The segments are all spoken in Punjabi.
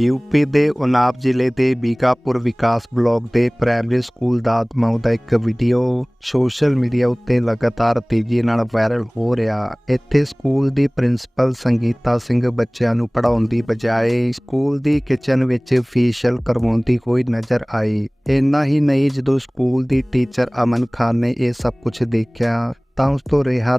ਯੂਪੀ ਦੇ ਉਨਾਬ ਜ਼ਿਲ੍ਹੇ ਦੇ ਬੀਕਾਪੁਰ ਵਿਕਾਸ ਬਲਾਕ ਦੇ ਪ੍ਰਾਇਮਰੀ ਸਕੂਲ ਦਾ ਆਤਮਾਉ ਦਾ ਇੱਕ ਵੀਡੀਓ ਸੋਸ਼ਲ ਮੀਡੀਆ ਉੱਤੇ ਲਗਾਤਾਰ ਤੇਜ਼ੀ ਨਾਲ ਵਾਇਰਲ ਹੋ ਰਿਹਾ। ਇੱਥੇ ਸਕੂਲ ਦੀ ਪ੍ਰਿੰਸੀਪਲ ਸੰਗੀਤਾ ਸਿੰਘ ਬੱਚਿਆਂ ਨੂੰ ਪੜਾਉਣ ਦੀ ਬਜਾਏ ਸਕੂਲ ਦੀ ਕਿਚਨ ਵਿੱਚ ਫੇਸ਼ੀਅਲ ਕਰਵਾਉਂਦੀ ਹੋਈ ਨਜ਼ਰ ਆਈ। ਇੰਨਾ ਹੀ ਨਹੀਂ, ਜਦੋਂ ਸਕੂਲ ਦੀ ਟੀਚਰ ਅਮਨ ਖਾਨ ਨੇ ਇਹ ਸਭ ਕੁਝ ਦੇਖਿਆ, ਤਾਂ ਉਸ ਤੋਂ ਰਿਹਾ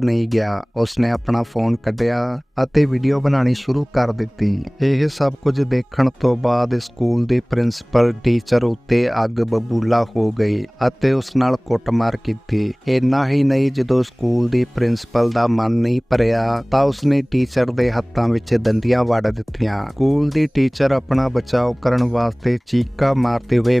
ਨਹੀਂ ਗਿਆ। ਉਸਨੇ ਆਪਣਾ ਫੋਨ ਕੱਢਿਆ। ਅਤੇ ਵੀਡੀਓ ਬਣਾਉਣੀ ਸ਼ੁਰੂ ਕਰ ਦਿੱਤੀ। ਇਹ ਸਭ ਕੁਝ ਦੇਖਣ ਤੋਂ ਬਾਅਦ ਸਕੂਲ ਦੇ ਪ੍ਰਿੰਸੀਪਲ, ਟੀਚਰ ਉੱਤੇ ਅੱਗ ਬਬੂਲਾ ਹੋ ਗਈ ਅਤੇ ਉਸ ਨਾਲ ਕੁੱਟਮਾਰ ਕੀਤੀ। ਇੰਨਾ ਹੀ ਨਹੀਂ, ਜਦੋਂ ਸਕੂਲ ਦੀ ਪ੍ਰਿੰਸੀਪਲ ਦਾ ਮਨ ਨਹੀਂ ਭਰਿਆ, ਤਾਂ ਉਸਨੇ ਟੀਚਰ ਦੇ ਹੱਥਾਂ ਵਿੱਚ ਦੰਦੀਆਂ ਵੜ ਦਿੱਤੀਆਂ। ਸਕੂਲ ਦੀ ਟੀਚਰ ਆਪਣਾ ਬਚਾਓ ਕਰਨ ਵਾਸਤੇ ਚੀਕਾ ਮਾਰਦੇ ਹੋਏ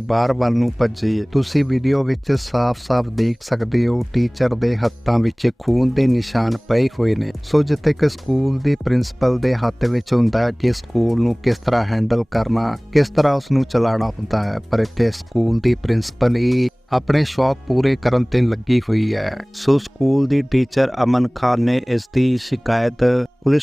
ਬਾਹਰ ਵੱਲ ਨੂੰ ਭੱਜੀ। ਤੁਸੀਂ ਵੀਡੀਓ ਵਿੱਚ ਸਾਫ਼-ਸਾਫ਼ ਦੇਖ ਸਕਦੇ ਹੋ, ਟੀਚਰ ਦੇ ਹੱਥਾਂ ਵਿੱਚ ਖੂਨ ਦੇ ਨਿਸ਼ਾਨ ਪਏ ਹੋਏ ਨੇ। ਸੋ ਜਿੱਥੇ ਕਿ ਸਕੂਲ ਦੀ ਪ੍ਰਿੰਸੀਪਲ ਦੇ ਹੱਥ ਵਿੱਚ ਹੁੰਦਾ ਹੈ ਕਿ ਸਕੂਲ ਨੂੰ ਕਿਸ ਤਰ੍ਹਾਂ ਹੈਂਡਲ ਕਰਨਾ, ਕਿਸ ਤਰ੍ਹਾਂ ਉਸ ਨੂੰ ਚਲਾਉਣਾ ਹੁੰਦਾ ਹੈ। ਪਰ ਇੱਥੇ ਸਕੂਲ ਦੀ ਪ੍ਰਿੰਸੀਪਲ ਹੀ ਆਪਣੇ ਸ਼ੌਕ ਪੂਰੇ ਕਰਨ ਤੇ ਲੱਗੀ ਹੋਈ ਹੈ। ਸੋ ਸਕੂਲ ਦੀ ਟੀਚਰ ਅਮਨ ਖਾਨ ਨੇ ਇਸ ਦੀ ਸ਼ਿਕਾਇਤ ਪੁਲਿਸ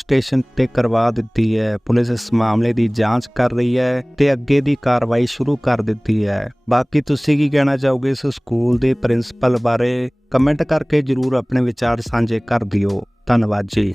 ਸਟੇਸ਼ਨ ਤੇ ਕਰਵਾ ਦਿੱਤੀ ਹੈ। ਪੁਲਿਸ ਇਸ ਮਾਮਲੇ ਦੀ ਜਾਂਚ ਕਰ ਰਹੀ ਹੈ ਤੇ ਅੱਗੇ ਦੀ ਕਾਰਵਾਈ ਸ਼ੁਰੂ ਕਰ ਦਿੱਤੀ ਹੈ। ਬਾਕੀ ਤੁਸੀਂ ਕੀ ਕਹਿਣਾ ਚਾਹੋਗੇ ਇਸ ਸਕੂਲ ਦੇ ਪ੍ਰਿੰਸੀਪਲ ਬਾਰੇ? ਕਮੈਂਟ ਕਰਕੇ ਜਰੂਰ ਆਪਣੇ ਵਿਚਾਰ ਸਾਂਝੇ ਕਰ ਦਿਓ। ਧੰਨਵਾਦ ਜੀ।